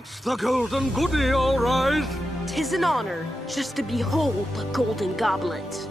That's the golden goody, all right. Tis an honor just to behold the golden goblet.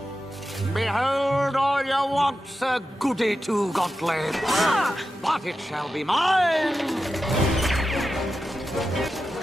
Behold all you want, Sir Goody Two Gauntlet. Ah! But it shall be mine.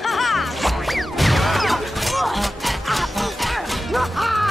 Ha ha!